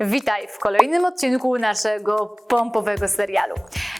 Witaj w kolejnym odcinku naszego pompowego serialu.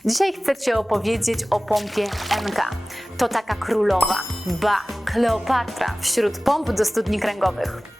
Dzisiaj chcę Ci opowiedzieć o pompie NK. To taka królowa, ba, Kleopatra wśród pomp do studni kręgowych.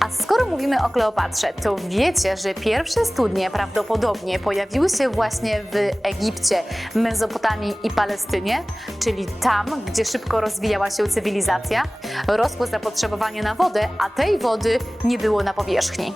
A skoro mówimy o Kleopatrze, to wiecie, że pierwsze studnie prawdopodobnie pojawiły się właśnie w Egipcie, Mezopotamii i Palestynie, czyli tam, gdzie szybko rozwijała się cywilizacja, rosło zapotrzebowanie na wodę, a tej wody nie było na powierzchni.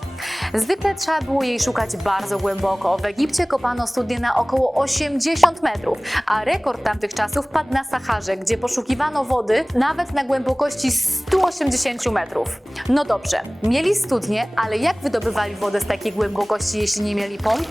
Zwykle trzeba było jej szukać bardzo głęboko. W Egipcie kopano studnie na około 80 metrów, a rekord tamtych czasów padł na Saharze, gdzie poszukiwano wody nawet na głębokości 180 metrów. No dobrze, mieli studnie, ale jak wydobywali wodę z takiej głębokości, jeśli nie mieli pomp?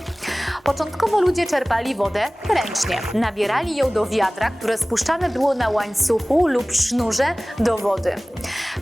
Początkowo ludzie czerpali wodę ręcznie. Nabierali ją do wiadra, które spuszczane było na łańcuchu lub sznurze do wody.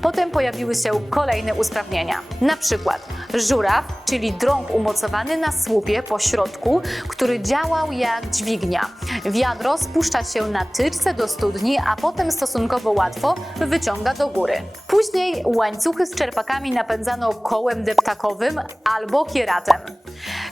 Potem pojawiły się kolejne usprawnienia. Na przykład żuraw, czyli drąg umocowany na słupie po środku, który działał jak dźwignia. Wiadro spuszcza się na tyczce do studni, a potem stosunkowo łatwo wyciąga do góry. Później łańcuchy z czerpakami napędzano kołem deptakowym albo kieratem.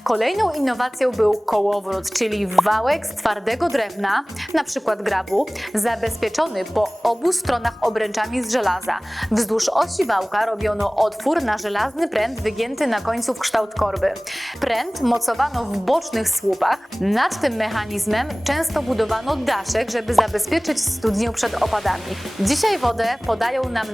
Kolejną innowacją był kołowrót, czyli wałek z twardego drewna, na przykład grabu, zabezpieczony po obu stronach obręczami z żelaza. Wzdłuż osi wałka robiono otwór na żelazny pręt wygięty na końcu w kształt korby. Pręt mocowano w bocznych słupach. Nad tym mechanizmem często budowano daszek, żeby zabezpieczyć studnię przed opadami. Dzisiaj wodę podają nam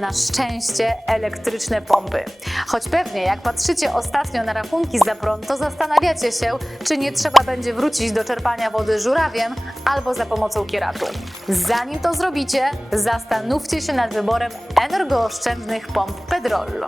na szczęście elektryczne pompy. Choć pewnie jak patrzycie ostatnio na rachunki za prąd, to zastanawiacie się, czy nie trzeba będzie wrócić do czerpania wody żurawiem albo za pomocą kieratu. Zanim to zrobicie, zastanówcie się nad wyborem energooszczędnych pomp Pedrollo.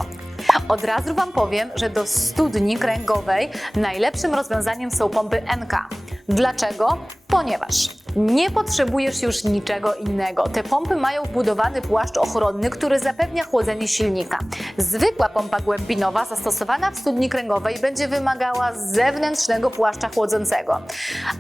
Od razu Wam powiem, że do studni kręgowej najlepszym rozwiązaniem są pompy NK. Dlaczego? Ponieważ nie potrzebujesz już niczego innego. Te pompy mają wbudowany płaszcz ochronny, który zapewnia chłodzenie silnika. Zwykła pompa głębinowa zastosowana w studni kręgowej będzie wymagała zewnętrznego płaszcza chłodzącego.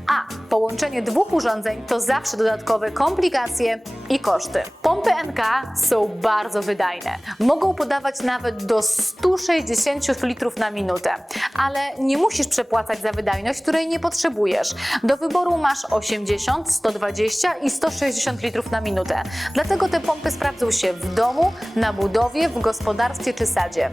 A połączenie dwóch urządzeń to zawsze dodatkowe komplikacje i koszty. Pompy NK są bardzo wydajne. Mogą podawać nawet do 160 litrów na minutę, ale nie musisz przepłacać za wydajność, której nie potrzebujesz. Do wyboru masz 80, 120 i 160 litrów na minutę. Dlatego te pompy sprawdzą się w domu, na budowie, w gospodarstwie czy sadzie.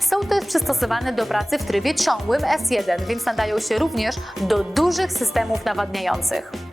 Są też przystosowane do pracy w trybie ciągłym S1, więc nadają się również do dużych systemów nawadniających.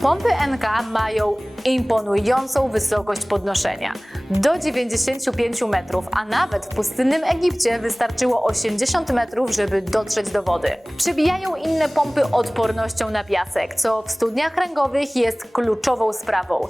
Pompy NK mają imponującą wysokość podnoszenia do 95 metrów, a nawet w pustynnym Egipcie wystarczyło 80 metrów, żeby dotrzeć do wody. Przebijają inne pompy odpornością na piasek, co w studniach kręgowych jest kluczową sprawą.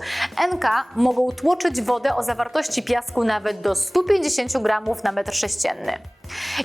NK mogą tłoczyć wodę o zawartości piasku nawet do 150 gramów na metr sześcienny.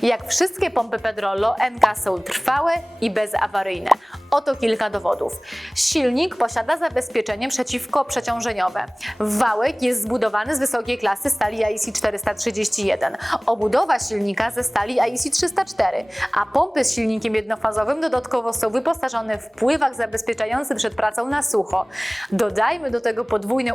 Jak wszystkie pompy Pedrollo, NK są trwałe i bezawaryjne. Oto kilka dowodów. Silnik posiada zabezpieczenie przeciwko przeciążeniowe. Wałek jest zbudowany z wysokiej klasy stali IC 431. Obudowa silnika ze stali IC 304, a pompy z silnikiem jednofazowym dodatkowo są wyposażone w pływak zabezpieczający przed pracą na sucho. Dodajmy do tego podwójne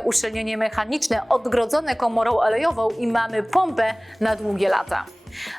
uszczelnienie mechaniczne odgrodzone komorą olejową i mamy pompę na długie lata.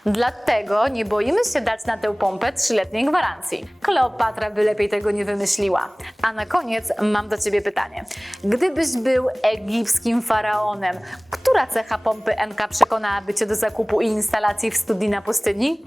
Dlatego nie boimy się dać na tę pompę trzyletniej gwarancji. Kleopatra by lepiej tego nie wymyśliła. A na koniec mam do Ciebie pytanie. Gdybyś był egipskim faraonem, która cecha pompy NK przekonałaby Cię do zakupu i instalacji w studni na pustyni?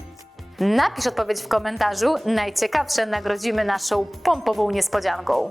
Napisz odpowiedź w komentarzu. Najciekawsze nagrodzimy naszą pompową niespodzianką.